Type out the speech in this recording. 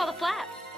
saw the flaps.